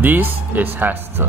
This is Hester.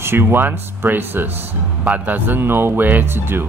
She wants braces but doesn't know where to do.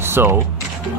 So,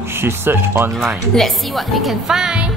she searched online. Let's see what we can find.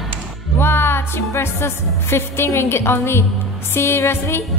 Wow, cheap braces, 15 ringgit only. Seriously?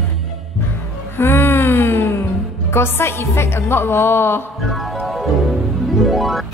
Hmm, got side effect a lot lor.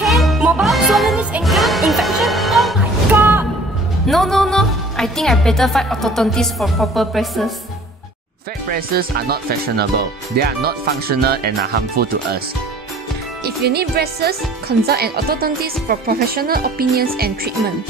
Hand, mobile, soreness, anger, infection. Oh my god! No, no, no. I think I better find orthodontist for proper braces. Fake braces are not fashionable. They are not functional and are harmful to us. If you need braces, consult an orthodontist for professional opinions and treatment.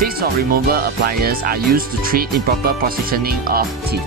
Fixed or removal appliances are used to treat improper positioning of teeth.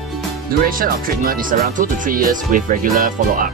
Duration of treatment is around 2 to 3 years with regular follow-up.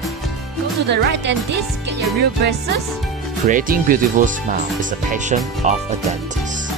Go to the right dentist, get your real braces. Creating beautiful smile is a passion of a dentist.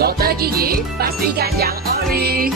Dr. Gigi, pastikan yang ori.